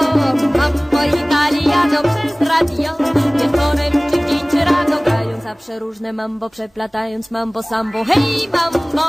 mambo, mambo italiano przez radio. Wieczorem czy dzień rano grają zawsze różne mambo, przeplatając mambo sambo. Hej mambo,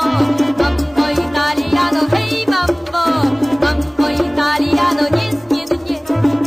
mambo italiano, hej mambo, mambo italiano, niezmiennie.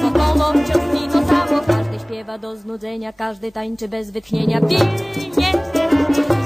Wokoło wciąż to samo, każdy śpiewa do znudzenia, każdy tańczy bez wytchnienia. Pilnie,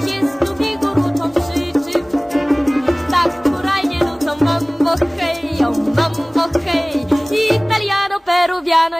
jest tu figuruczą przy czym tak furajnie nucą mambo hej, o mambo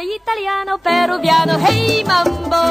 italiano, peruviano Hej mambo,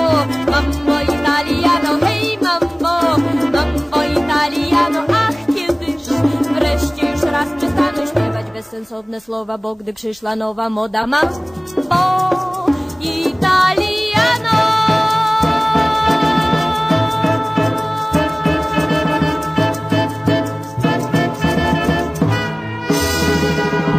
mambo italiano, hej mambo Mambo italiano, ach kiedyż wreszcie już raz przestaną śpiewać bezsensowne słowa Bo gdy przyszła nowa moda mambo italiano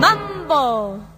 Mambo!